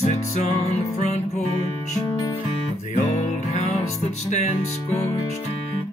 sits on the front porch of the old house that stands scorched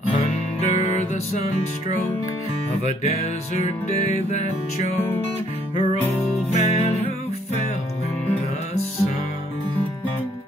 under the sunstroke of a desert day that choked her old man who fell in the sun.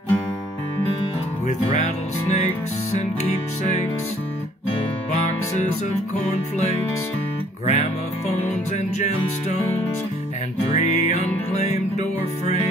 With rattlesnakes and keepsakes, old boxes of cornflakes, gramophones and gemstones, and three unclaimed door frames,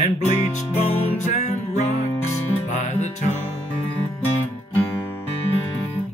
and bleached bones and rocks by the ton.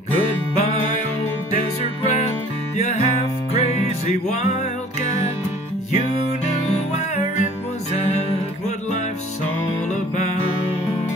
Goodbye, old desert rat, you half crazy wildcat. You knew where it was at, what life's all about.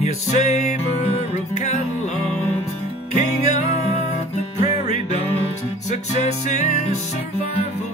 You saver of catalogs, king of the prairie dogs. Success is survival,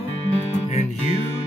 and you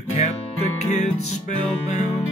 you kept the kids spellbound,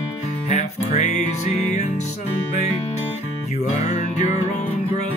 half crazy and sunbaked. You earned your own grub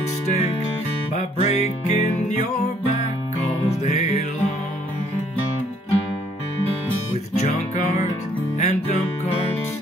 by breaking your back all day long. With junk art and dump carts,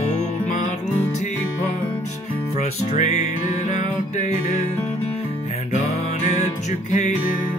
old Model T parts, frustrated, outdated, and uneducated.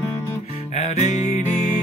At 80,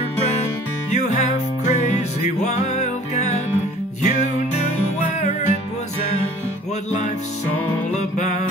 rat, you half crazy wildcat. You knew where it was at, what life's all about.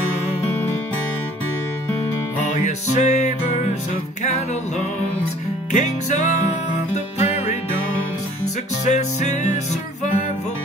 All you savers of catalogs, kings of the prairie dogs, success is survival.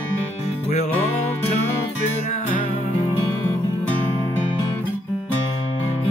We'll all tough it out.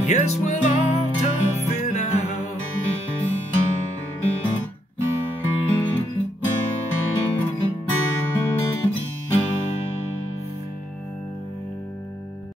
Yes, we'll